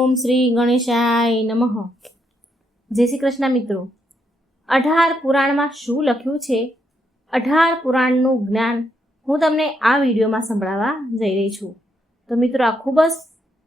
ઓમ શ્રી ગણેશાય નમઃ. જય શ્રી કૃષ્ણ મિત્રો. અઢાર પુરાણમાં શું લખ્યું છે? અઢાર પુરાણનું જ્ઞાન હું તમને આ વિડીયોમાં સંભળાવવા જઈ રહી છું. તો મિત્રો આ ખૂબ જ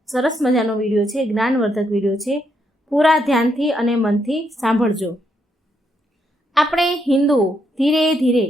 સરસ મજાનો વીડિયો છે, જ્ઞાનવર્ધક વીડિયો છે. પૂરા ધ્યાનથી અને મનથી સાંભળજો. આપણે હિન્દુઓ ધીરે ધીરે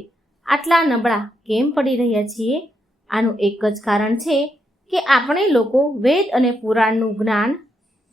આટલા નબળા કેમ પડી રહ્યા છીએ? આનું એક જ કારણ છે કે આપણે લોકો વેદ અને પુરાણનું જ્ઞાન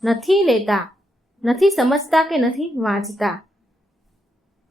નથી લેતા, નથી સમજતા કે નથી વાંચતા.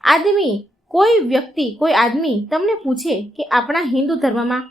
આદમી, કોઈ વ્યક્તિ, કોઈ આદમી તમને પૂછે કે આપણા હિન્દુ ધર્મમાં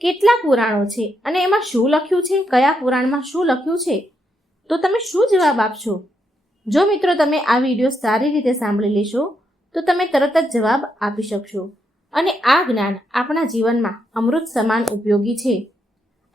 કેટલા પુરાણો છે અને એમાં શું લખ્યું છે, કયા પુરાણમાં શું લખ્યું છે, તો તમે શું જવાબ આપશો? જો મિત્રો તમે આ વીડિયો સારી રીતે સાંભળી લેશો, તો તમે તરત જ જવાબ આપી શકશો. અને આ જ્ઞાન આપણા જીવનમાં અમૃત સમાન ઉપયોગી છે.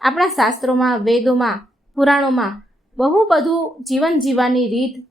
આપણા શાસ્ત્રોમાં, વેદોમાં, પુરાણોમાં બહુ બધું જીવન જીવવાની રીત,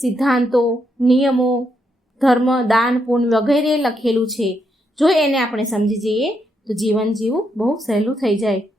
સિદ્ધાંતો, નિયમો, ધર્મ, દાન, પુણ્ય વગેરે લખેલું છે. જો એને આપણે સમજી જઈએ, તો જીવન જીવવું બહુ સહેલું થઈ જાય.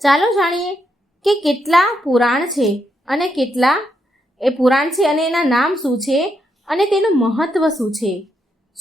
ચાલો જાણીએ કે કેટલા પુરાણ છે અને કેટલા એ પુરાણ છે અને એના નામ શું છે અને તેનું મહત્વ શું છે.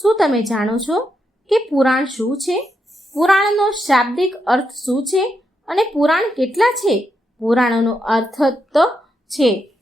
શું તમે જાણો છો કે પુરાણ શું છે? પુરાણનો શાબ્દિક અર્થ શું છે અને પુરાણ કેટલા છે? પુરાણોનો અર્થ તો છે.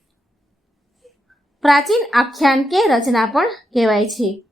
પ્રાચીન આખ્યાન કે રચના પણ કહેવાય છે.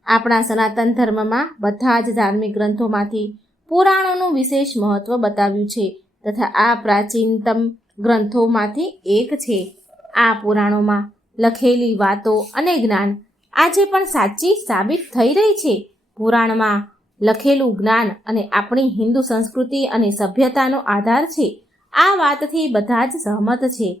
આપણા સનાતન ધર્મમાં બધા જ ધાર્મિક ગ્રંથોમાંથી પુરાણોનું વિશેષ મહત્વ બતાવ્યું છે તથા આ પ્રાચીનતમ ગ્રંથોમાંથી એક છે. આ પુરાણોમાં લખેલી વાતો અને જ્ઞાન આજે પણ સાચી સાબિત થઈ રહી છે. પુરાણમાં લખેલું જ્ઞાન અને આપણી હિન્દુ સંસ્કૃતિ અને સભ્યતાનો આધાર છે. આ વાતથી બધા જ સહમત છે.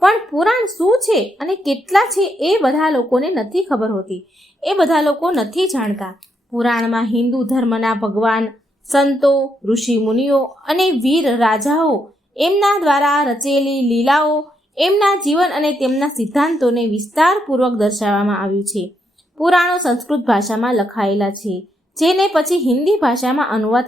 પણ પુરાણ શું છે અને કેટલા છે એ બધા લોકોને નથી ખબર હોતી. એ બધા લોકો નથી જાણતા. પુરાણમાં હિન્દુ ધર્મના ભગવાન, સંતો ઋષિ મુનિઓ અને વીર રાજાઓ એમના દ્વારા રચેલી લીલાઓ એમના જીવન અને તેમના સિદ્ધાંતોને વિસ્તારપૂર્વક દર્શાવવામાં આવ્યું છે. પુરાણો સંસ્કૃત ભાષામાં લખાયેલા છે, જેને પછી હિન્દી ભાષામાં અનુવાદ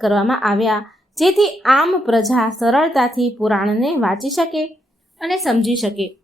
કરવામાં આવ્યા. જેથી આમ પ્રજા સરળતાથી પુરાણને વાંચી શકે અને સમજી શકે.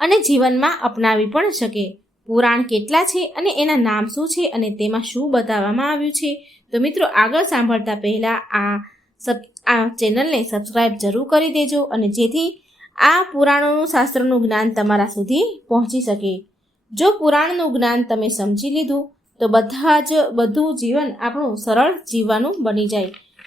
અને જીવનમાં અપનાવી પણ શકે. પુરાણ કેટલા છે અને એના નામ શું છે અને તેમાં શું બતાવવામાં આવ્યું છે? તો મિત્રો, આગળ સાંભળતા પહેલાં આ સબ, આ ચેનલને સબસ્ક્રાઈબ જરૂર કરી દેજો અને જેથી આ પુરાણોનું શાસ્ત્રનું જ્ઞાન તમારા સુધી પહોંચી શકે. જો પુરાણનું જ્ઞાન તમે સમજી લીધું તો બધા જ, બધું જીવન આપણું સરળ જીવવાનું બની જાય.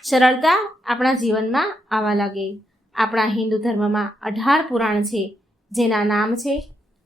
સરળતા આપણા જીવનમાં આવવા લાગે. આપણા હિન્દુ ધર્મમાં અઢાર પુરાણ છે. જેના નામ છે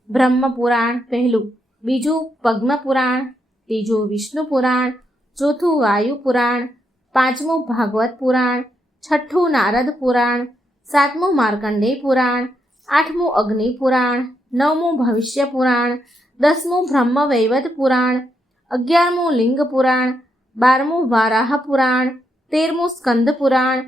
બ્રહ્મ પુરાણ પહેલું, બીજું પદ્મ પુરાણ, ત્રીજું વિષ્ણુ પુરાણ, ચોથું વાયુ પુરાણ, પાંચમું ભાગવત પુરાણ, છઠ્ઠું નારદ પુરાણ, સાતમું માર્કંડેય પુરાણ, આઠમું અગ્નિ પુરાણ, નવમું ભવિષ્ય પુરાણ, દસમું બ્રહ્મ વૈવત પુરાણ અગિયારમું લિંગ પુરાણ બારમું વારાહ પુરાણ તેરમું સ્કંદ પુરાણ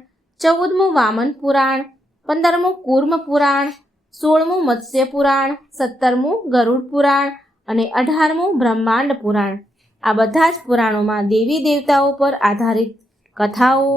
ચૌદમું વામન પુરાણ પંદરમું કુર્મ પુરાણ સોળમું મત્સ્ય પુરાણ સત્તરમું ગરુડ પુરાણ અને અઢારમું બ્રહ્માંડ પુરાણ આ બધા જ પુરાણોમાં દેવી દેવતાઓ પર આધારિત કથાઓ,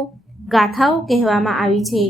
ગાથાઓ કહેવામાં આવી છે,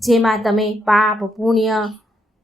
જેમાં તમે પાપ, પુણ્ય,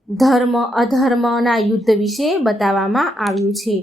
ધર્મ, અધર્મના યુદ્ધ વિશે બતાવવામાં આવ્યું છે.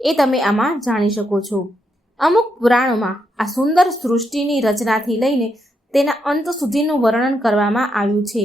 એ તમે આમાં જાણી શકો છો. અમુક પુરાણોમાં આ સુંદર સૃષ્ટિની રચનાથી લઈને તેના અંત સુધીનું વર્ણન કરવામાં આવ્યું છે.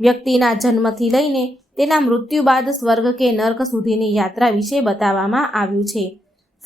વ્યક્તિના જન્મથી લઈને તેના મૃત્યુ બાદ સ્વર્ગ કે નર્ક સુધીની યાત્રા વિશે બતાવવામાં આવ્યું છે.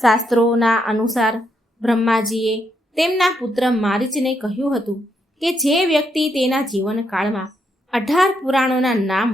શાસ્ત્રોના અનુસાર બ્રહ્માજીએ તેમના પુત્ર મારીચને કહ્યું હતું કે જે વ્યક્તિ તેના જીવનકાળમાં અઢાર પુરાણોના નામ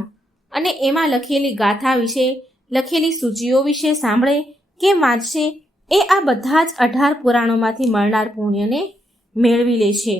અને એમાં લખેલી ગાથા વિશે, લખેલી સૂચિઓ વિશે સાંભળે કે વાંચશે એ આ બધા જ અઢાર પુરાણોમાંથી મળનાર પુણ્યને મેળવી લે છે.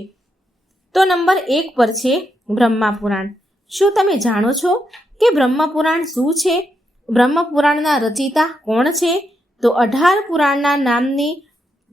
તો નંબર એક પર છે બ્રહ્મા પુરાણ શું તમે જાણો છો કે બ્રહ્મપુરાણ શું છે? બ્રહ્મપુરાણના રચિતા કોણ છે? તો અઢાર પુરાણના નામની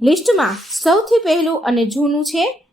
લિસ્ટમાં સૌથી પહેલું અને જૂનું છે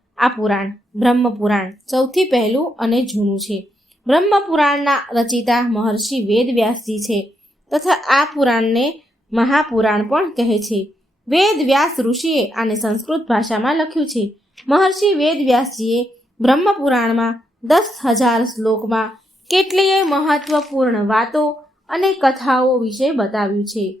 આ પુરાણ, બ્રહ્મપુરાણ. સૌથી પહેલું અને જૂનું છે. બ્રહ્મપુરાણના રચિતા મહર્ષિ વેદવ્યાસજી છે તથા આ પુરાણને મહાપુરાણ પણ કહે છે. વેદ વ્યાસ ઋષિએ આને સંસ્કૃત ભાષામાં લખ્યું છે. મહર્ષિ વેદ વ્યાસજીએ બ્રહ્મપુરાણમાં દસ હજાર શ્લોકમાં કેટલીય મહત્વપૂર્ણ વાતો અને કથાઓ વિશે બતાવ્યું છે.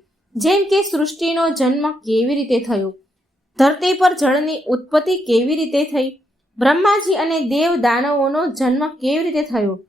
જેમ કે સૃષ્ટિનો જન્મ કેવી રીતે થયો? ધરતી પર જળની ઉત્પત્તિ કેવી રીતે થઈ? બ્રહ્માજી અને દેવ દાનવોનો જન્મ કેવી રીતે થયો?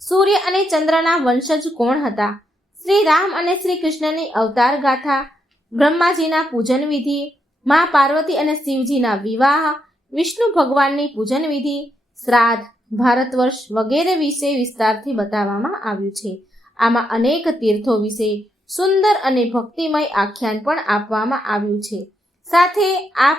સૂર્ય અને ચંદ્રના વંશજ કોણ હતા? શ્રી રામ અને શ્રી કૃષ્ણની અવતાર ગાથા, બ્રહ્માજીના પૂજન વિધિ, મા પાર્વતી અને શિવજીના વિવાહ, વિષ્ણુ ભગવાનની પૂજન વિધિ, શ્રાદ્ધ, ભારત વર્ષ વગેરે વિશે વિસ્તારથી બતાવવામાં આવ્યું છે. આમાં અનેક તીર્થો વિશે સુંદર અને ભક્તિમય આખ્યાન પણ આપવામાં આવ્યું છે. સાથે આ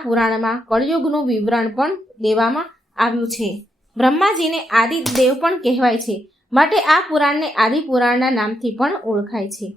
પુરાણમાં કળયુગનું વિવરણ પણ દેવામાં આવ્યું છે. બ્રહ્માજીને આદિદેવ પણ કહેવાય છે. માટે આ પુરાણને આદિ પુરાણના નામથી પણ ઓળખાય છે.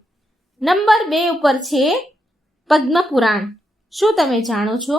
નંબર બે ઉપર છે પદ્મ પુરાણ શું તમે જાણો છો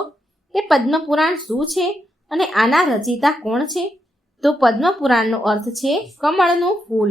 કે પદ્મ પુરાણ શું છે અને આના રચિતા કોણ છે? તો પદ્મ પુરાણનો અર્થ છે કમળનું ફૂલ.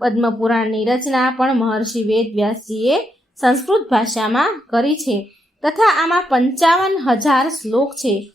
પદ્મ પુરાણની રચના પણ મહર્ષિ વેદ વ્યાસજીએ સંસ્કૃત ભાષામાં કરી છે તથા આમાં પંચાવન હજાર શ્લોક છે.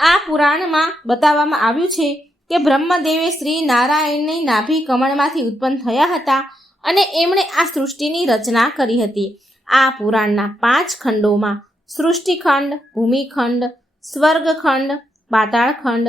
આ પુરાણમાં બતાવવામાં આવ્યું છે કે બ્રહ્મદેવે શ્રી નારાયણની નાભી કમળમાંથી ઉત્પન્ન થયા હતા અને એમણે આ સૃષ્ટિની રચના કરી હતી. આ પુરાણના પાંચ ખંડોમાં સૃષ્ટિખંડ, ભૂમિખંડ, સ્વર્ગખંડ, પાતાળખંડ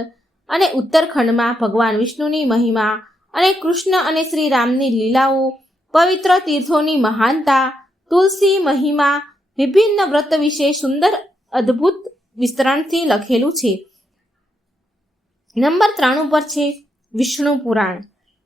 અને ઉત્તરખંડમાં ભગવાન વિષ્ણુની મહિમા અને કૃષ્ણ અને શ્રી રામની લીલાઓ, પવિત્ર તીર્થોની મહાનતા, તુલસી મહિમા, વિભિન્ન વ્રત વિશે સુંદર અદ્ભુત વિસ્તરણથી લખેલું છે. નંબર ત્રણ ઉપર છે વિષ્ણુ પુરાણ.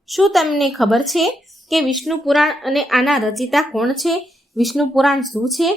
શું તમને ખબર છે કે વિષ્ણુ પુરાણ અને આના રચિતા કોણ છે? વિષ્ણુ પુરાણ શું છે?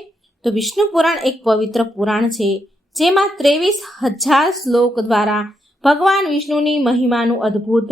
તો વિષ્ણુ પુરાણ એક પવિત્ર પુરાણ છે, જેમાં ત્રેવીસ હજાર શ્લોક દ્વારા ભગવાન વિષ્ણુની મહિમાનું અદ્ભુત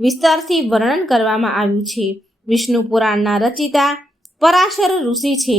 વિસ્તારથી વર્ણન કરવામાં આવ્યું છે. વિષ્ણુ પુરાણના રચિતા પરાશર ઋષિ છે.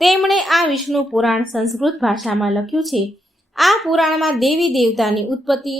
તેમણે આ વિષ્ણુ પુરાણ સંસ્કૃત ભાષામાં લખ્યું છે. આ પુરાણમાં દેવી દેવતાની ઉત્પત્તિ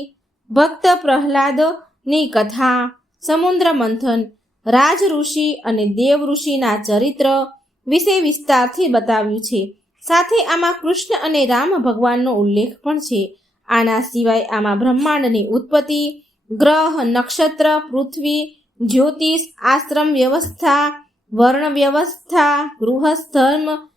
ભક્ત પ્રહલાદની કથા, સમુદ્ર મંથન, રાજ ઋષિ અને દેવ ઋષિના ચરિત્ર વિશે વિસ્તારથી બતાવ્યું છે. સાથે આમાં કૃષ્ણ અને રામ ભગવાનનો ઉલ્લેખ પણ છે. આના સિવાય આમાં બ્રહ્માંડની ઉત્પત્તિ, ગ્રહ, નક્ષત્ર, પૃથ્વી, જ્યોતિષ, આશ્રમ વ્યવસ્થા, વર્ણ વ્યવસ્થા ગૃહસ્થ ધર્મ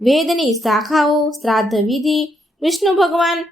વેદની શાખાઓ, શ્રાદ્ધ વિધિ, વિષ્ણુ ભગવાન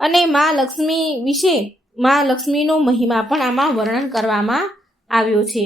અને મા લક્ષ્મી વિશે મા લક્ષ્મીનો મહિમા પણ આમાં વર્ણન કરવામાં આવ્યો છે.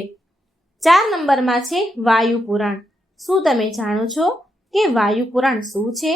ચાર નંબરમાં છે વાયુ પુરાણ શું તમે જાણો છો કે વાયુ પુરાણ શું છે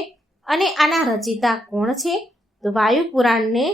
અને આના રચિતા કોણ છે? તો વાયુ પુરાણને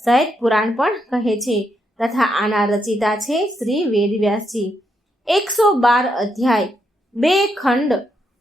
સહિત પુરાણ પણ કહે છે તથા આના રચિતા છે શ્રી વેદવ્યાસજી. એકસો બાર અધ્યાય, બે ખંડ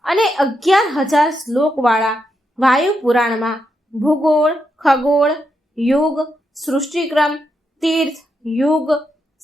અને અગિયાર હજાર શ્લોકવાળા વાયુ પુરાણમાં ભૂગોળ, ખગોળ, યુગ સૃષ્ટિક્રમ, તીર્થ, યુગ,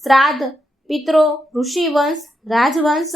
શ્રાદ્ધ, પિત્રો, ઋષિવંશ, રાજવંશ,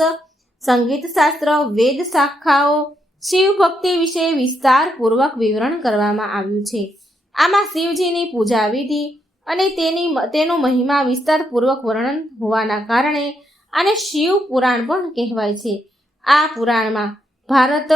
સંગીતશાસ્ત્ર, વેદ શાખાઓ, શિવ ભક્તિ વિશે વિસ્તારપૂર્વક વિવરણ કરવામાં આવ્યું છે. આમાં શિવજીની પૂજા વિધિ અને તેની તેનો મહિમા વિસ્તારપૂર્વક વર્ણન હોવાના કારણે આને શિવ પુરાણ પણ કહેવાય છે. આ પુરાણમાં ભારત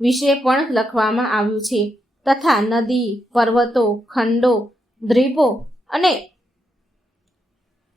વિશે પણ લખવામાં આવ્યું છે. તથા નદી, પર્વતો, ખંડો દ્વીપો અને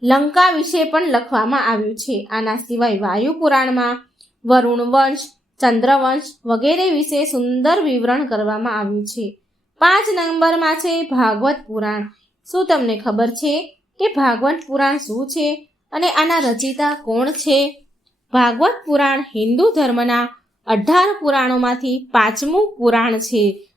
લંકા વિશે પણ લખવામાં આવ્યું છે. આના સિવાય વાયુ પુરાણમાં વરુણ વંશ ચંદ્રવંશ વગેરે વિશે સુંદર વિવરણ કરવામાં આવ્યું છે. પાંચ નંબરમાં છે ભાગવત પુરાણ. શું તમને ખબર છે કે ભાગવત પુરાણ શું છે? અને આના રચિતા કોણ છે? ભાગવત પુરાણ હિન્દુ ધર્મના અઢાર પુરાણોમાંથી પાંચમું પુરાણ છે.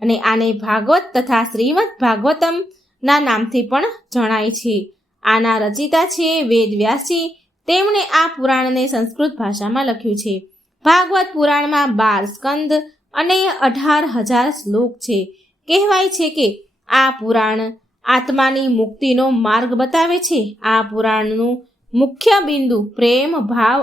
અને આને ભાગવત તથા શ્રીમદ ભાગવતમ ના નામથી પણ જણાય છે. આના રચિતા છે વેદ વ્યાસજી. તેમણે આ પુરાણને સંસ્કૃત ભાષામાં લખ્યું છે. ભાગવત પુરાણમાં બાર સ્કંદ અને અઢાર હજાર શ્લોક છે. કહેવાય છે કે આ પુરાણ આત્માની મુક્તિનો માર્ગ બતાવે છે. આ પુરાણનું મુખ્ય બિંદુ પ્રેમ, ભાવ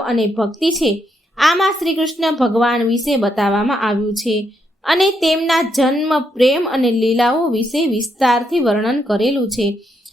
અને ભક્તિ છે. આમાં શ્રી કૃષ્ણ ભગવાન વિશે બતાવવામાં આવ્યું છે. અને તેમના જન્મ પ્રેમ અને લીલાઓ વિશે વિસ્તારથી વર્ણન કરેલું છે.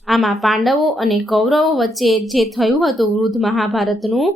આમાં પાંડવો અને કૌરવો વચ્ચે જે થયું હતું વૃદ્ધ મહાભારતનું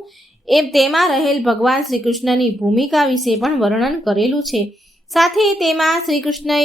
એમ તેમાં રહેલ ભગવાન શ્રી કૃષ્ણની ભૂમિકા વિશે પણ વર્ણન કરેલું છે. સાથે તેમાં શ્રી કૃષ્ણએ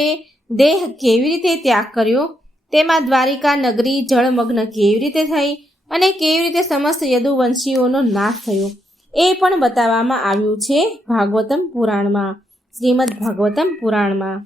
દેહ કેવી રીતે ત્યાગ કર્યો, તેમાં દ્વારિકા નગરી જળમગ્ન કેવી રીતે થઈ અને કેવી રીતે સમસ્ત યદુવંશીઓનો નાશ થયો, એ પણ બતાવવામાં આવ્યું છે ભાગવતમ પુરાણમાં. શ્રીમદ ભાગવતમ પુરાણમાં.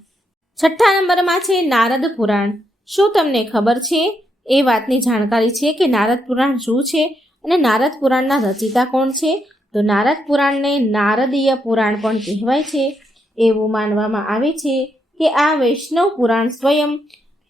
છઠ્ઠા નંબરમાં છે નારદ પુરાણ. શું તમને ખબર છે? એ વાતની જાણકારી છે કે નારદ પુરાણ શું છે અને નારદ પુરાણના રચિતા કોણ છે? તો નારદ પુરાણને નારદીય પુરાણ પણ કહેવાય છે. એવું માનવામાં આવે છે કે આ વૈષ્ણવ પુરાણ સ્વયં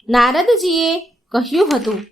નારદજીએ કહ્યું હતું.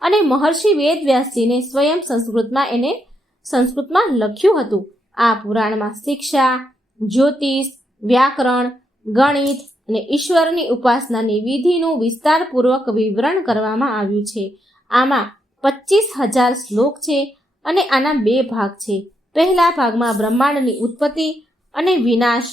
અને મહર્ષિ વેદવ્યાસજીને સ્વયં સંસ્કૃતમાં એને સંસ્કૃતમાં લખ્યું હતું. આ પુરાણમાં શિક્ષા, જ્યોતિષ વ્યાકરણ, ગણિત અને ઈશ્વરની ઉપાસનાની વિધિનું વિસ્તારપૂર્વક વિવરણ કરવામાં આવ્યું છે. આમાં પચીસ હજાર શ્લોક છે અને આના બે ભાગ છે. પહેલા ભાગમાં બ્રહ્માંડની ઉત્પત્તિ અને વિનાશ,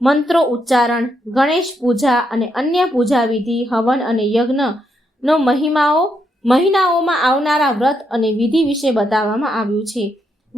મંત્રો ઉચ્ચારણ, ગણેશ પૂજા અને અન્ય પૂજા વિધિ, હવન અને યજ્ઞનો મહિમાઓ, મહિનાઓમાં આવનારા વ્રત અને વિધિ વિશે બતાવવામાં આવ્યું છે.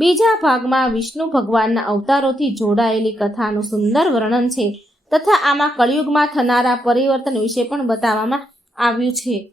બીજા ભાગમાં વિષ્ણુ ભગવાનના અવતારોથી જોડાયેલી કથાનું સુંદર વર્ણન છે તથા આમાં કળિયુગમાં થનારા પરિવર્તન વિશે પણ બતાવવામાં આવ્યું છે.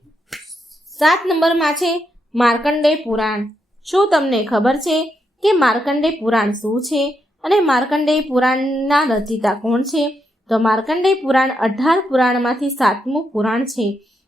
સાત નંબરમાં છે માર્કંડેય પુરાણ. શું તમને ખબર છે કે માર્કંડેય પુરાણ શું છે અને માર્કંડેય પુરાણના રચિતા કોણ છે? તો માર્કંડેય પુરાણ અઢાર પુરાણમાંથી સાતમું પુરાણ છે.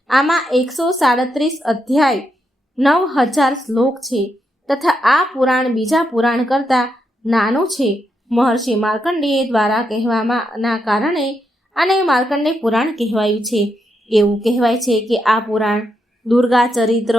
આમાં એકસો સાડત્રીસ અધ્યાય નવ હજાર શ્લોક છે. તથા આ પુરાણ બીજા પુરાણ કરતાં નાનું છે. મહર્ષિ માર્કંડેય દ્વારા કહેવામાંના કારણે આને માર્કંડેય પુરાણ કહેવાયું છે. એવું કહેવાય છે કે આ પુરાણ દુર્ગા ચરિત્ર,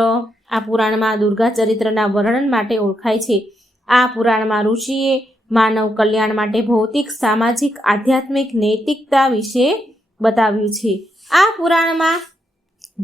આ પુરાણમાં દુર્ગા ચરિત્રના વર્ણન માટે ઓળખાય છે. આ પુરાણમાં ઋષિએ માનવ કલ્યાણ માટે ભૌતિક, સામાજિક, આધ્યાત્મિક, નૈતિકતા વિશે બતાવ્યું છે. આ પુરાણમાં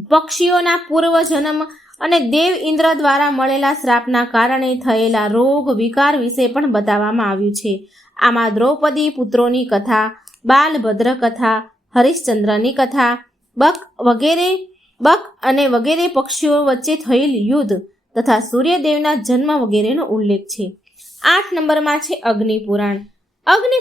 પક્ષીઓના પૂર્વજન્મ અને દેવ ઇન્દ્ર દ્વારા મળેલા શ્રાપના કારણે થયેલા રોગ વિકાર વિશે પણ બતાવવામાં આવ્યું છે. આમાં દ્રૌપદી પુત્રોની કથા બાલભદ્ર કથા, હરિશ્ચંદ્રની કથા, બક વગેરે, બક અને વગેરે પક્ષીઓ વચ્ચે થયેલ યુદ્ધ તથા સૂર્યદેવના જન્મ વગેરેનો ઉલ્લેખ છે. આઠ નંબરમાં છે અગ્નિ પુરાણ અગ્નિ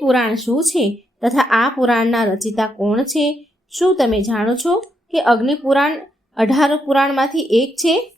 પુરાણ શું છે તથા આ પુરાણના રચિતા કોણ છે? શું તમે જાણો છો કે અગ્નિ પુરાણ અઢાર પુરાણમાંથી એક છે.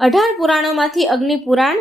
અઢાર પુરાણોમાંથી અગ્નિ પુરાણ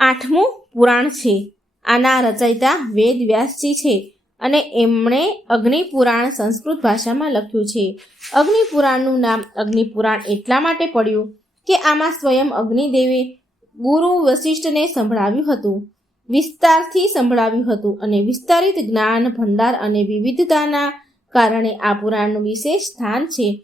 આઠમું પુરાણ છે. આના રચયિતા વેદ વ્યાસજી છે અને એમણે અગ્નિ પુરાણ સંસ્કૃત ભાષામાં લખ્યું છે. અગ્નિ પુરાણનું નામ અગ્નિ પુરાણ એટલા માટે પડ્યું કે આમાં સ્વયં અગ્નિદેવે ગુરુ વશિષ્ઠને સંભળાવ્યું હતું. વિસ્તારથી સંભળાવ્યું હતું અને વિસ્તારિત જ્ઞાન, ભંડાર અને વિવિધતાના કારણે આ પુરાણનું વિશેષ સ્થાન છે.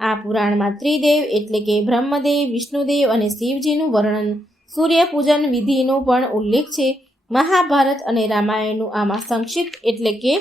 આ પુરાણમાં ત્રિદેવ એટલે કે બ્રહ્મદેવ, વિષ્ણુદેવ અને શિવજીનું વર્ણન, સૂર્યપૂજન વિધિનો પણ ઉલ્લેખ છે. મહાભારત અને રામાયણનું આમાં સંક્ષિપ્ત એટલે કે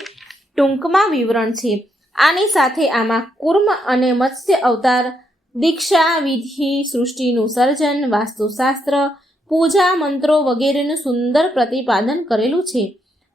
ટૂંકમાં વિવરણ છે. આની સાથે આમાં કુર્મ અને મત્સ્ય અવતાર, દીક્ષા વિધિ, સૃષ્ટિનું સર્જન, વાસ્તુશાસ્ત્ર, પૂજા મંત્રો વગેરેનું સુંદર પ્રતિપાદન કરેલું છે.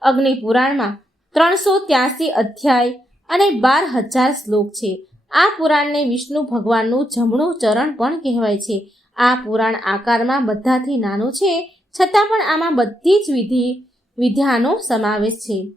અગ્નિપુરાણમાં ત્રણસો ત્યાસી અધ્યાય અને બાર હજાર શ્લોક છે. આ પુરાણને વિષ્ણુ ભગવાનનું જમણું ચરણ પણ કહેવાય છે. આ પુરાણ આકારમાં બધાથી નાનું છે, છતાં પણ આમાં બધી જ વિધિ વિદ્યાનો સમાવેશ છે.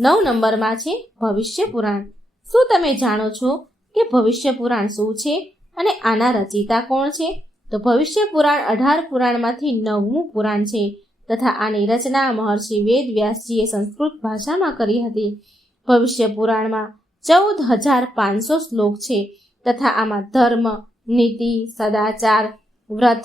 નવ નંબરમાં છે ભવિષ્ય પુરાણ. શું તમે જાણો છો કે ભવિષ્ય પુરાણ શું છે અને આના રચિતા કોણ છે? તો ભવિષ્ય પુરાણ અઢાર પુરાણમાંથી નવમું પુરાણ છે તથા આની રચના મહર્ષિ વેદ વ્યાસજીએ સંસ્કૃત ભાષામાં કરી હતી. ભવિષ્ય પુરાણમાં ચૌદ હજાર પાંચસો શ્લોક છે તથા આમાં ધર્મ, નીતિ, સદાચાર, વ્રત,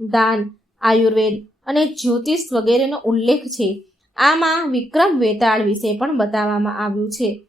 દાન, આયુર્વેદ અને જ્યોતિષ વગેરેનો ઉલ્લેખ છે. આમાં વિક્રમ વેતાળ વિશે પણ બતાવવામાં આવ્યું છે.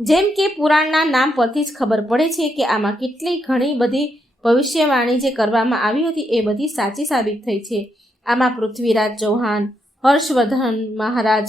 જેમ કે પુરાણના નામ પરથી જ ખબર પડે છે કે આમાં કેટલી ઘણી બધી ભવિષ્યવાણી જે કરવામાં આવી હતી એ બધી સાચી સાબિત થઈ છે. આમાં પૃથ્વીરાજ ચૌહાણ, હર્ષવર્ધન મહારાજ,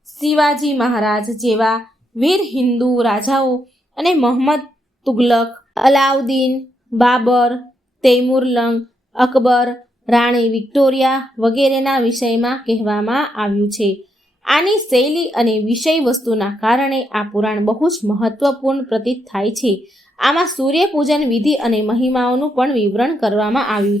શિવાજી મહારાજ જેવા વીર હિન્દુ રાજાઓ અને મોહમ્મદ તુગલક, અલાઉદ્દીન, બાબર તૈમુરલંગ અકબર, રાણી વિક્ટોરિયા વગેરેના વિષયમાં કહેવામાં આવ્યું છે. આની શૈલી અને વિષય વસ્તુના કારણે આ પુરાણ બહુ જ મહત્વપૂર્ણ પ્રતીત થાય છે. આમાં સૂર્યપૂજન વિધિ અને મહિમાઓનું પણ વિવરણ કરવામાં આવ્યું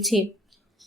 છે.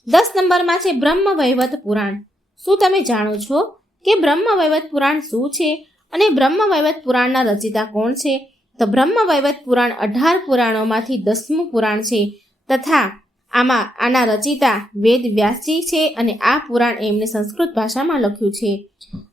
દસ નંબરમાં છે બ્રહ્મ વૈવત પુરાણ. શું તમે જાણો છો કે બ્રહ્મ વૈવત પુરાણ શું છે? અને બ્રહ્મ વૈવત પુરાણના રચિતા કોણ છે? તો બ્રહ્મ વૈવત પુરાણ અઢાર પુરાણોમાંથી દસમું પુરાણ છે. તથા આમાં આના રચિતા વેદ વ્યાસજી છે અને આ પુરાણ એમને સંસ્કૃત ભાષામાં લખ્યું છે.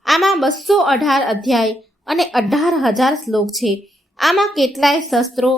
આમાં બસો અઢાર અધ્યાય અને અઢાર હજાર શ્લોક છે. આમાં કેટલાય શસ્ત્રો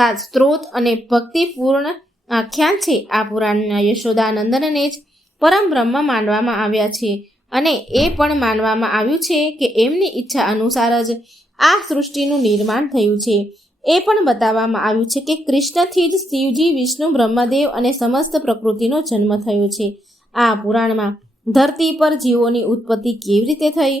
સ્ત્રોત અને ભક્તિપૂર્ણ આખ્યાન છે આ પુરાણના યશોદાનંદનને જ પરમ બ્રહ્મ માનવામાં આવ્યા છે. અને એ પણ માનવામાં આવ્યું છે કે એમની ઈચ્છા અનુસાર જ આ સૃષ્ટિનું નિર્માણ થયું છે. એ પણ બતાવવામાં આવ્યું છે કે કૃષ્ણથી જ શિવજી, વિષ્ણુ, બ્રહ્મદેવ અને સમસ્ત પ્રકૃતિનો જન્મ થયો છે. આ પુરાણમાં ધરતી પર જીવોની ઉત્પત્તિ કેવી રીતે થઈ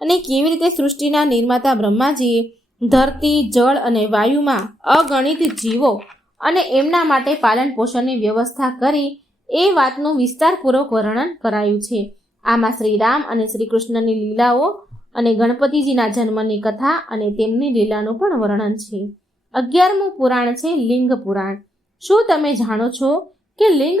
અને કેવી રીતે સૃષ્ટિના નિર્માતા બ્રહ્માજીએ ધરતી, જળ અને વાયુમાં અગણિત જીવો અને એમના માટે પાલન પોષણની વ્યવસ્થા કરી એ વાતનું વિસ્તારપૂર્વક વર્ણન કરાયું છે. આમાં શ્રી રામ અને શ્રી કૃષ્ણની લીલાઓ અને ગણપતિજીના જન્મની કથા અને તેમની લીલાનું પણ વર્ણન છે. અગિયારમું પુરાણ છે લિંગ પુરાણ. શું તમે જાણો છો કે લિંગ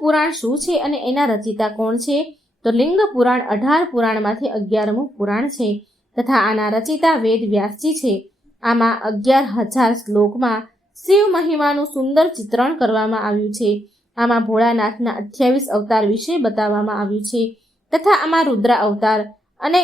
પુરાણ શું છે અને એના રચિતા કોણ છે? તો લિંગ પુરાણ અઢાર પુરાણમાંથી અગિયારમું પુરાણ છે તથા આના રચિતા વેદ વ્યાસજી છે. આમાં અગિયાર હજાર શ્લોકમાં શિવ મહિમાનું સુંદર ચિત્રણ કરવામાં આવ્યું છે. આમાં ભોળાનાથના અઠ્યાવીસ અવતાર વિશે બતાવવામાં આવ્યું છે. તથા આમાં રુદ્ર અવતાર અને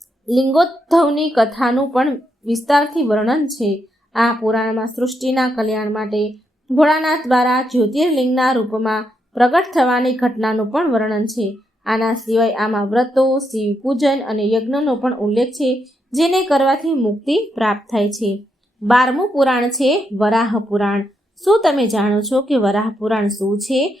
લિંગોદ્ધવની કથાનું પણ વિસ્તારથી વર્ણન છે. આ પુરાણમાં સૃષ્ટિના કલ્યાણ માટે ભોળાનાથ દ્વારા જ્યોતિર્લિંગના રૂપમાં પ્રગટ થવાની ઘટનાનું પણ વર્ણન છે. આના સિવાય આમાં વ્રતો શિવ પૂજન અને યજ્ઞનો પણ ઉલ્લેખ છે, જેને કરવાથી મુક્તિ પ્રાપ્ત થાય છે. બારમું પુરાણ છે વરાહ પુરાણ. શું તમે જાણો છો કે વરાહ પુરાણ શું છે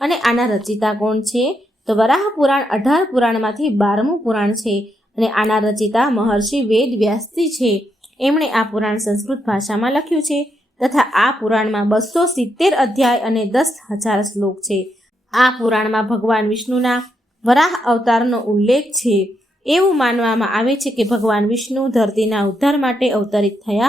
અને આના રચિતા કોણ છે? તો વરાહ પુરાણ અઢાર પુરાણમાંથી બારમું પુરાણ છે અને આના રચિતા મહર્ષિ વેદ વ્યાસથી છે. એમણે આ પુરાણ સંસ્કૃત ભાષામાં લખ્યું છે તથા આ પુરાણમાં બસો સિત્તેર અધ્યાય અને દસ હજાર શ્લોક છે. આ પુરાણમાં ભગવાન વિષ્ણુના વરાહ અવતારનો ઉલ્લેખ છે. એવું માનવામાં આવે છે કે ભગવાન વિષ્ણુ ધરતીના ઉદ્ધાર માટે અવતરિત થયા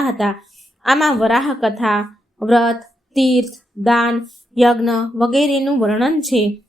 હતા. આમાં વરાહ કથા, વ્રત, તીર્થ, દાન, યજ્ઞ વગેરેનું વર્ણન છે.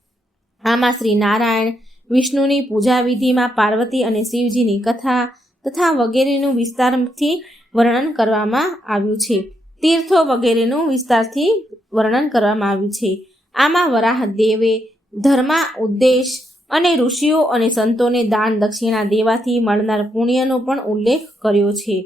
આમાં શ્રી નારાયણ, વિષ્ણુની પૂજા વિધિમાં પાર્વતી અને શિવજીની કથા તથા વગેરેનું વિસ્તારથી વર્ણન કરવામાં આવ્યું છે. તીર્થો વગેરેનું વિસ્તારથી વર્ણન કરવામાં આવ્યું છે. આમાં વરાહ દેવે, ધર્મા ઉદ્દેશ અને ઋષિઓ અને સંતોને દાન દક્ષિણા દેવાથી મળનાર પુણ્યનો પણ ઉલ્લેખ કર્યો છે.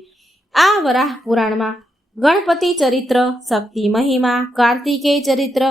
આ વરાહ પુરાણમાં ગણપતિ ચરિત્ર, શક્તિ મહિમા, કાર્તિકેય ચરિત્ર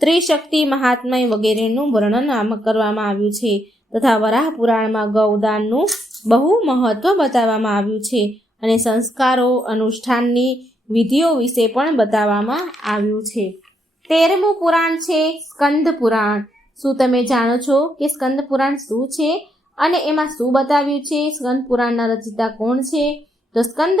ત્રિશક્તિ મહાત્મય વગેરેનું વર્ણન આમાં કરવામાં આવ્યું છે તથા વરાહ પુરાણમાં ગૌદાનનું બહુ મહત્વ બતાવવામાં આવ્યું છે અને સંસ્કારો, અનુષ્ઠાનની વિધિઓ વિશે પણ બતાવવામાં આવ્યું છે. તેરમું પુરાણ છે સ્કંદ પુરાણ. શું તમે જાણો છો કે સ્કંદ પુરાણ શું છે? અને એમાં શું બતાવ્યું છે? સ્કંદ પુરાણના રચિતા કોણ છે? તો સ્કંદ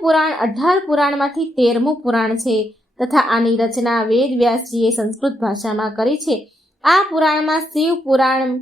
પુરાણ અઢાર પુરાણમાંથી તેરમું પુરાણ છે. તથા આની રચના વેદ વ્યાસજીએ સંસ્કૃત ભાષામાં કરી છે. આ પુરાણમાં શિવ પુરાણ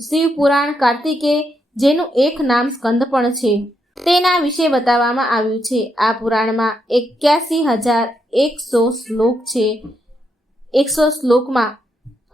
શિવ પુરાણ, કાર્તિકે જેનું એક નામ સ્કંદ પણ છે. તેના વિશે બતાવવામાં આવ્યું છે. આ પુરાણમાં એક્યાસી હજાર એકસો શ્લોક છે. એકસો શ્લોકમાં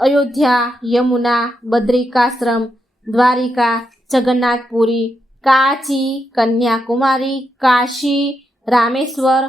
અયોધ્યા, યમુના, બદ્રિકાશ્રમ, દ્વારિકા, જગન્નાથપુરી, કાચી, કન્યાકુમારી, કાશી, રામેશ્વર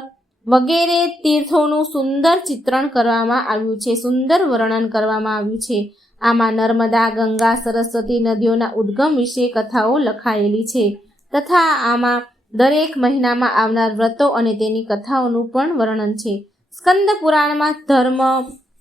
વગેરે તીર્થોનું સુંદર ચિત્રણ કરવામાં આવ્યું છે, સુંદર વર્ણન કરવામાં આવ્યું છે. આમાં નર્મદા, ગંગા, સરસ્વતી નદીઓના ઉદ્ગમ વિશે કથાઓ લખાયેલી છે તથા આમાં દરેક મહિનામાં આવનાર વ્રતો અને તેની કથાઓનું પણ વર્ણન છે. સ્કંદ પુરાણમાં ધર્મ,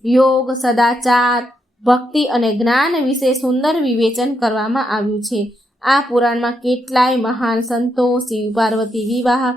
યોગ, સદાચાર, ભક્તિ અને જ્ઞાન વિશે સુંદર વિવેચન કરવામાં આવ્યું છે. આ પુરાણમાં કેટલાય મહાન સંતો, શિવ, પાર્વતી, વિવાહ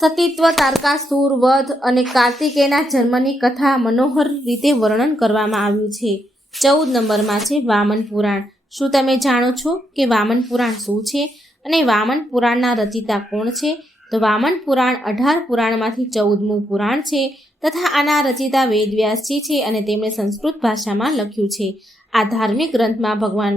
સતીત્વ તારકાસુર વધ અને કાર્તિકેયના જન્મની કથા મનોહર રીતે વર્ણન કરવામાં આવ્યું છે. ચૌદ નંબરમાં છે વામન પુરાણ. શું તમે જાણો છો કે વામન પુરાણ શું છે? અને વામન પુરાણના રચિતા કોણ છે? તો વામન પુરાણ અઢાર પુરાણમાંથી ચૌદમું પુરાણ છે તથા આના રચિતા વેદવ્યાસજી છે અને તેમણે સંસ્કૃત ભાષામાં લખ્યું છે. આ ધાર્મિક ગ્રંથમાં ભગવાન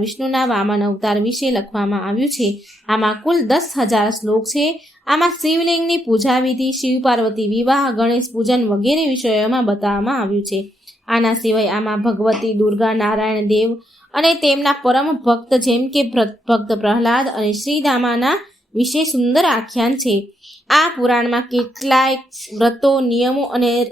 વિષ્ણુના વામન અવતાર વિશે લખવામાં આવ્યું છે. આમાં કુલ દસ હજાર શ્લોક છે. આમાં શિવલિંગની પૂજા વિધિ, શિવ પાર્વતી વિવાહ, ગણેશ પૂજન વગેરે વિષયોમાં બતાવવામાં આવ્યું છે. આના સિવાય આમાં ભગવતી, દુર્ગા, નારાયણ દેવ અને તેમના પરમ ભક્ત જેમ કે ભક્ત પ્રહલાદ અને શ્રીદામાના વિશે સુંદર આખ્યાન છે. આ પુરાણમાં કેટલાય વ્રતો, નિયમો અને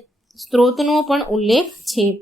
સ્ત્રોતનો પણ ઉલ્લેખ છે.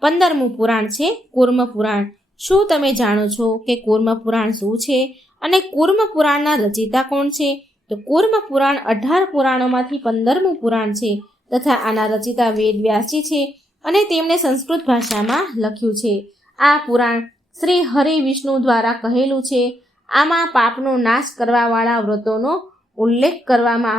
પંદરમું પુરાણ છે, કુર્મ પુરાણ. શું તમે જાણો છો કે કુર્મ પુરાણ શું છે? અને કુર્મ પુરાણના રચિતા કોણ છે? તો કુર્મ પુરાણ અઢાર પુરાણોમાંથી પંદરમું પુરાણ છે તથા આના રચિતા વેદ વ્યાસજી છે અને તેમણે સંસ્કૃત ભાષામાં લખ્યું છે. આ પુરાણ શ્રી હરિ વિષ્ણુ દ્વારા કહેલું છે. આમાં પાપનો નાશ કરવાવાળા વ્રતોનો ઉલ્લેખ કરવામાં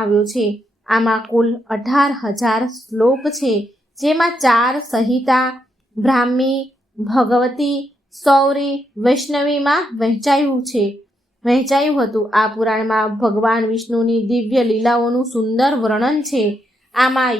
આવ્યો છે. આમાં કુલ અઢાર હજાર શ્લોક છે, જેમાં ચાર સંહિતા બ્રાહ્મી, ભગવતી, સૌરી, વૈષ્ણવીમાં વહેંચાયું છે. વહેંચાયું હતું. આ પુરાણમાં ભગવાન વિષ્ણુની દિવ્ય લીલાઓનું સુંદર વર્ણન છે. આમાં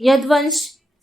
યદવંશ,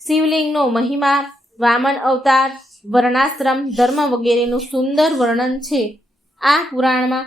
શિવલિંગનો મહિમા, વામન અવતાર, વર્ણાશ્રમ, ધર્મ વગેરેનું સુંદર વર્ણન છે. આ પુરાણમાં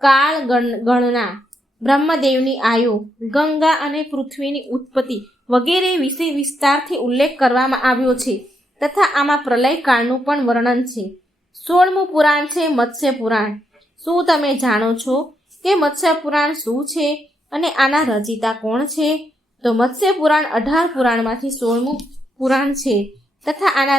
કાળ ગણ- ગણના બ્રહ્મદેવની આયુ, ગંગા અને પૃથ્વીની ઉત્પત્તિ વગેરે વિશે વિસ્તારથી ઉલ્લેખ કરવામાં આવ્યો છે. તથા આમાં પ્રલયકાળનું પણ વર્ણન છે. સોળમું પુરાણ છે મત્સ્ય પુરાણ. શું તમે જાણો છો કે મત્સ્ય પુરાણ શું છે અને આના રચિતા કોણ છે? તો મત્સ્ય પુરાણ અઢાર પુરાણમાંથી સોળમું પુરાણ છે તથા આના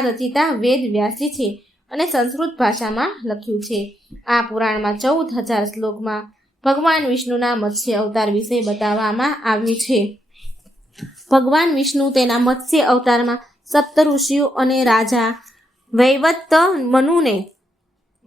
રચિતા વેદ વ્યાસી છે અને સંસ્કૃત ભાષામાં લખ્યું છે. આ પુરાણમાં ચૌદ હજાર શ્લોકમાં ભગવાન વિષ્ણુના મત્સ્ય અવતાર વિશે બતાવવામાં આવ્યું છે. ભગવાન વિષ્ણુ તેના મત્સ્ય અવતારમાં સપ્ત ઋષિઓ અને રાજા વૈવત મનુને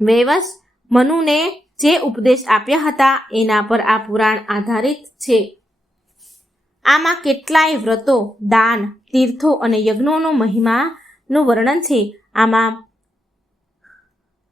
વૈવસ મનુને જે ઉપદેશ આપ્યા હતા, એના પર આ પુરાણ આધારિત છે. આમાં કેટલાય વ્રતો, દાન, તીર્થો અને યજ્ઞોનો મહિમાનું વર્ણન છે. આમાં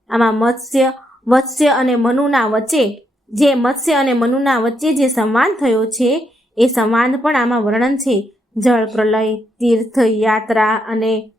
આમાં મત્સ્ય, વત્સ્ય અને મનુના વચ્ચે, જે મત્સ્ય અને મનુના વચ્ચે જે સંવાદ થયો છે, એ સંવાદ પણ આમાં વર્ણન છે. જળ પ્રલય, તીર્થ અને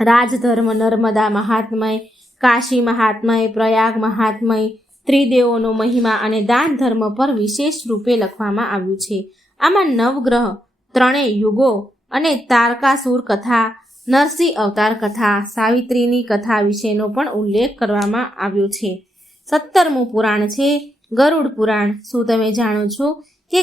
રાજધર્મ નર્મદા મહાત્મય, કાશી મહાત્મય, પ્રયાગ મહાત્મય, ત્રિદેવોનો મહિમા અને દાન ધર્મ પર વિશેષ રૂપે લખવામાં આવ્યું છે. આમાં નવગ્રહ, ત્રણેય યુગો અને તારકાસુર કથા, નરસિંહ અવતાર કથા, સાવિત્રીની કથા વિશેનો પણ ઉલ્લેખ કરવામાં આવ્યો છે. સત્તરમું પુરાણ છે ગરુડ પુરાણ. શું તમે જાણો છો? કે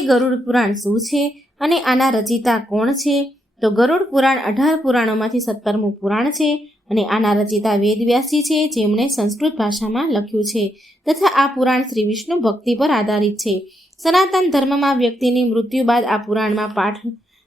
ગરુડ પુરાણ શું છે અને આના રચિતા કોણ છે? તો ગરુડ પુરાણ અઢાર પુરાણોમાંથી સત્તરમું પુરાણ છે અને આના રચિતા વેદવ્યાસી છે, જેમણે સંસ્કૃત ભાષામાં લખ્યું છે તથા આ પુરાણ શ્રી વિષ્ણુ ભક્તિ પર આધારિત છે. સનાતન ધર્મમાં વ્યક્તિની મૃત્યુ બાદ આ પુરાણમાં પાઠ,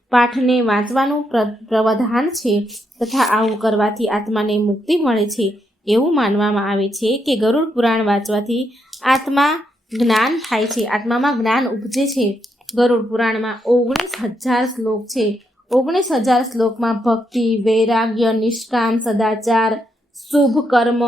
પાઠને વાંચવાનું પ્ર- પ્રવધાન છે તથા આવું કરવાથી આત્માને મુક્તિ મળે છે. એવું માનવામાં આવે છે કે ગરુડ પુરાણ વાંચવાથી આત્મા જ્ઞાન થાય છે. આત્મામાં જ્ઞાન ઉપજે છે. ગરુડ પુરાણમાં ઓગણીસ હજાર શ્લોક છે. ઓગણીસ હજાર શ્લોકમાં ભક્તિ, વૈરાગ્ય, નિષ્કામ, સદાચાર, શુભ કર્મ,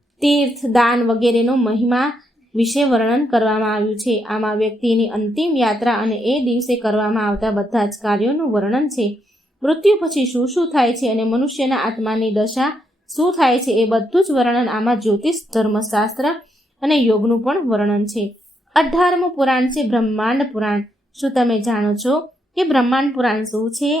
તીર્થ, દાન વગેરેનો મહિમા વિશે વર્ણન કરવામાં આવ્યું છે. આમાં વ્યક્તિની અંતિમ યાત્રા અને એ દિવસે કરવામાં આવતા બધા જ કાર્યોનું વર્ણન છે. મૃત્યુ પછી શું શું થાય છે અને મનુષ્યના આત્માની દશા શું થાય છે એ બધું જ વર્ણન આમાં જ્યોતિષ ધર્મશાસ્ત્ર અને યોગનું પણ વર્ણન છે. અઢારમું પુરાણ છે બ્રહ્માંડ પુરાણ. શું તમે જાણો છો કે બ્રહ્માંડ પુરાણ શું છે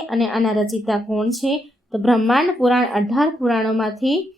અને આના રચિતા કોણ છે? તો બ્રહ્માંડ પુરાણ અઢાર પુરાણોમાંથી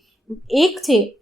એક છે.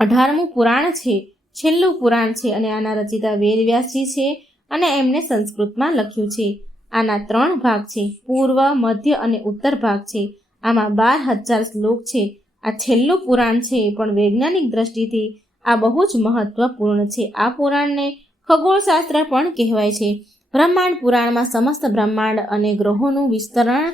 અઢારમું પુરાણ છે, છેલ્લું પુરાણ છે અને આના રચિતા વેદવ્યાસજી છે અને એમણે સંસ્કૃતમાં લખ્યું છે. આના ત્રણ ભાગ છે, પૂર્વ, મધ્ય અને ઉત્તર ભાગ છે. આમાં બાર હજાર શ્લોક છે. આ છેલ્લું પુરાણ છે પણ વૈજ્ઞાનિક દ્રષ્ટિથી આ બહુ જ મહત્વપૂર્ણ છે. આ પુરાણને ખગોળશાસ્ત્ર પણ કહેવાય છે. બ્રહ્માંડ પુરાણમાં સમસ્ત બ્રહ્માંડ અને ગ્રહોનું વિસ્તરણ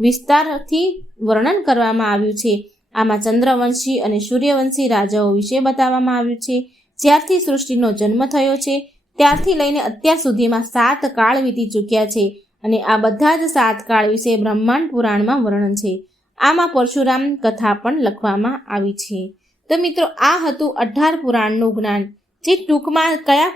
વિસ્તારથી વર્ણન કરવામાં આવ્યું છે. આમાં ચંદ્રવંશી અને સૂર્યવંશી રાજાઓ વિશે બતાવવામાં આવ્યું છે. જ્યારથી સૃષ્ટિનો જન્મ થયો છે, ત્યારથી લઈને અત્યાર સુધીમાં સાત કાળ વીતી ચૂક્યા છે અને આ બધા જ સાત કાળ વિશે બ્રહ્માંડ પુરાણમાં વર્ણન છે. આમાં પરશુરામ કથા પણ લખવામાં આવી છે. તો મિત્રો, આ હતું અઢાર પુરાણનું જ્ઞાન. જે ટૂંકમાં કયા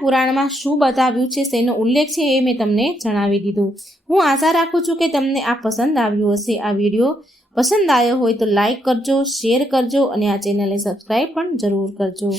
પુરાણમાં શું બતાવ્યું છે તેનો ઉલ્લેખ છે એ મેં તમને જણાવી દીધું. હું આશા રાખું છું કે તમને આ પસંદ આવ્યું હશે. આ વીડિયો પસંદ આવ્યો હોય તો લાઈક કરજો, શેર કરજો અને આ ચેનલને સબસ્ક્રાઈબ પણ જરૂર કરજો.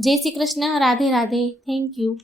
જય શ્રી કૃષ્ણ. રાધે રાધે. Thank you.